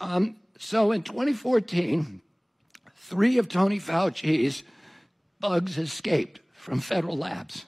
Um, so in 2014, three of Tony Fauci's bugs escaped from federal labs.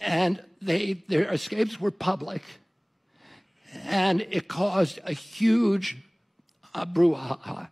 And they, their escapes were public. And it caused a huge uh, brouhaha.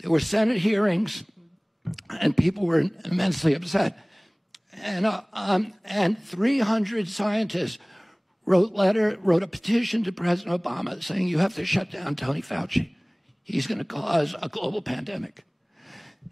There were Senate hearings, and people were immensely upset. And, uh, um, and 300 scientists wrote letter, wrote a petition to President Obama saying you have to shut down Tony Fauci. He's going to cause a global pandemic.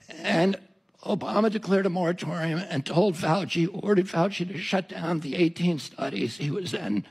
And Obama declared a moratorium and told Fauci, ordered Fauci to shut down the 18 studies he was then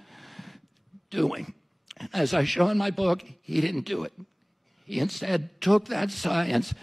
doing. As I show in my book, he didn't do it. He instead took that science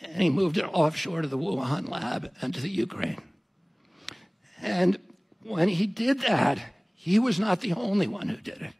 and he moved it offshore to the Wuhan lab and to the Ukraine. And when he did that, he was not the only one who did it.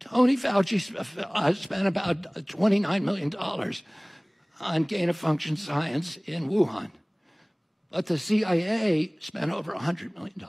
Tony Fauci uh, spent about $29 million on gain of function science in Wuhan. But the CIA spent over $100 million.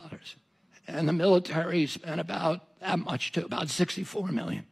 And the military spent about that much too, about 64 million.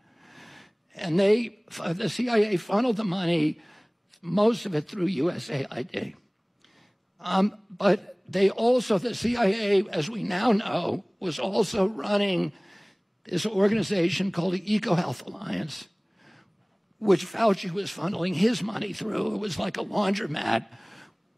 And they, the CIA funneled the money, most of it through USAID. Um, but they also, the CIA, as we now know, was also running this organization called the EcoHealth Alliance, which Fauci was funneling his money through. It was like a laundromat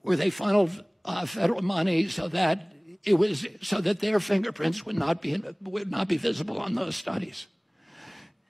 where they funneled uh, federal money so that it was so that their fingerprints would not be would not be visible on those studies.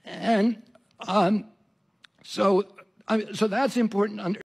And um, so, I so that's important understand.